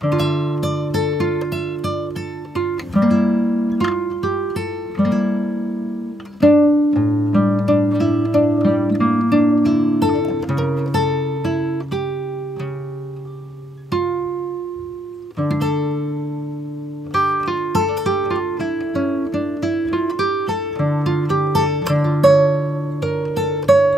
Thank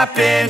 happen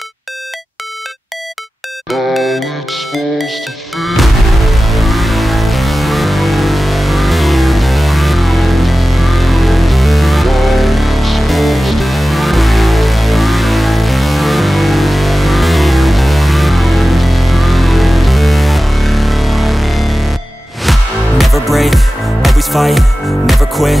never quit,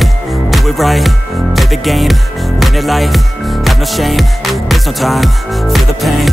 do it right, play the game, win it life, have no shame, there's no time, feel the pain,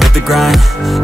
live the grind,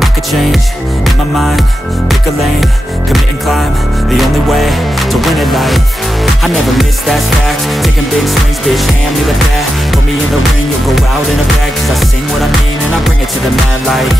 I could change, in my mind, pick a lane, commit and climb, the only way to win at life, I never miss, that's fact, taking big swings, bitch, hand me the bat, put me in the ring, you'll go out in a bag, cause I sing what I mean, and I bring it to the mad light,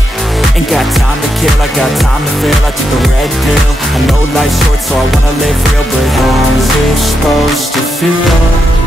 ain't got time to kill, I got time to feel, I took the red pill, I know life's short, so I wanna live real, but how's it supposed to feel?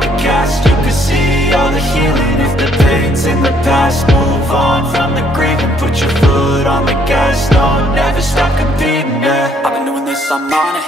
off the cast, you can see all the healing If the pain's in the past, move on from the grave And put your foot on the gas, no, never stop competing, yeah. I've been doing this, I'm on it.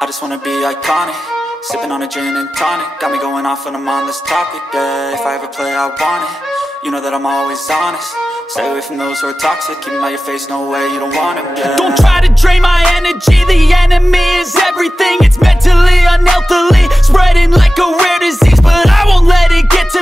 I just wanna be iconic. Sipping on a gin and tonic. Got me going off when I'm on this topic, yeah. If I ever play, I want it. You know that I'm always honest. Stay away from those who are toxic. Keep 'em out your face, no way, you don't want 'em, yeah. Don't try to drain my energy. The enemy is everything. It's mentally, unhealthily Spreading like a rare disease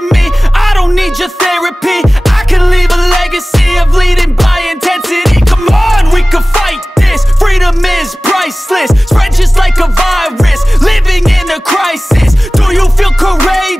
to me. I don't need your therapy. I can leave a legacy Of leading by intensity. Come on, we can fight this. Freedom is priceless. Spread just like a virus. Living in a crisis. Do you feel courageous?